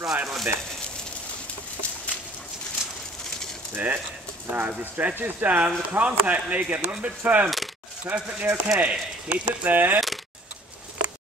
bridle a bit. That's it. Now, as he stretches down, the contact may get a little bit firm. Perfectly okay. Keep it there.